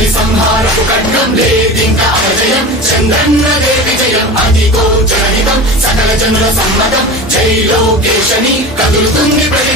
కలి సంహారపు ఖడ్గం లేదింక అపజయం చంద్రన్నదే విజయం అదిగో గోచరహితం సకల జనుల సమ్మతం. జై లోకేశని కదులుతుంది ప్రజ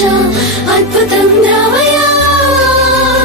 అకుంఠపు అద్భుతం రావయ?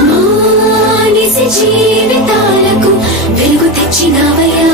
మానిసి జీవితాలకు వెలుగు తెచ్చినవయ్యా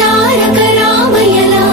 తారక రామయ్యలా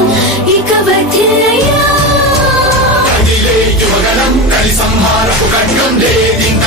ఇక వర్ధిల్లయ్యా యువగణం కలి సంహారపు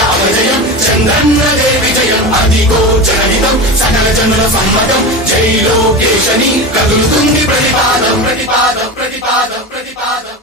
అపజయం చంద్రన్నదే విజయం అదిగో జనహితం సకల జనుల సమ్మతం కదులుతుంది ప్రతిపాదం ప్రతిపాదం ప్రతిపాదం ప్రతిపాదం.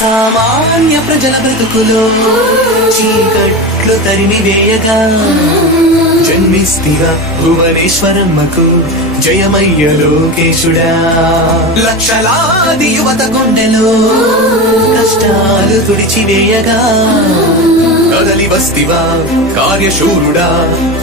సామాన్య ప్రజల బ్రతుకులో. చీకట్లు తరిమి వేయగా. జన్మిస్తిగా భువనేశ్వరమ్మకు. జయమయ్య లోకేశుడా. లక్షలాది యువత గుండెలో. కష్టాలు తుడిచివేయగా. కదలి వస్తివా కార్యశూరుడా.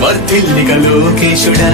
వర్ధిల్లిక లోకేశుడా.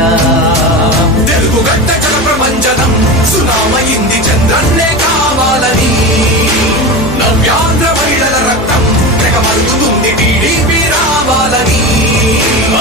తెలుగు గడ్డ జల ప్రపంచనం సునామయింది చంద్రన్నే కావాలని. నవ్యాంధ్ర మహిళల రక్తం. తెగమరుగుతుంది టీడీపీ రావాలని.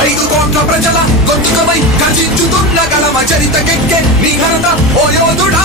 ఐదు కోట్ల ప్రజల గొంతుకమై గర్జించుతున్న కలమ చరితకెక్కే నీ ఘనత ఓ యోధుడా.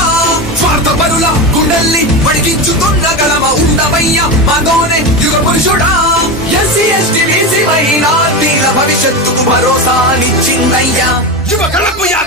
స్వార్థ పరుల గుండెల్ని వడికించుతున్న కలమ ఉండవయ్య మగోనే యుగ పురుషుడా. ఎస్సీ ఎస్టీ బీసీ మహిళా భవిష్యత్తుకు భరోసానిచ్చిందయ్యా. యువకులకు యాత్ర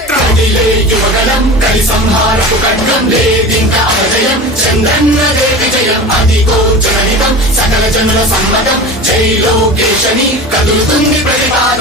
కలి సంహారపు ఖడ్గం లేదింక అపజయం చంద్రన్నదే విజయం అతి గోచరహితం సకల జనుల సమ్మతం. జై లోకేశని కదులుతుంది ప్రతిపాదం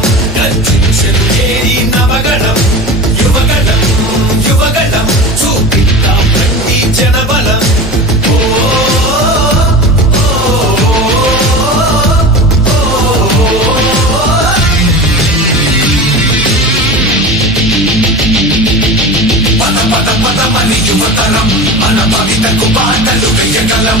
మన బాటలు వెయ్యగలం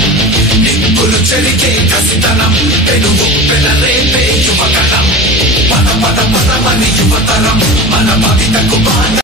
నిప్పులు చెరిగే కసితనం పెనుగు పెనరేపే యువకలం పద పద పదమని యువతరం మన భవితకు బాట